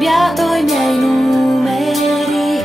cambiato i miei numeri,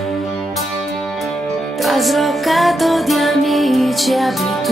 traslocato di amici a vita.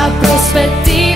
a perspectiva.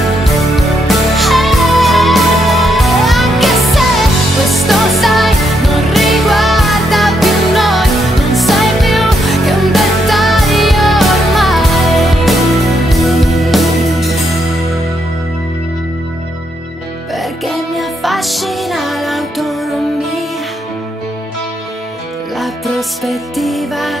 prospettiva.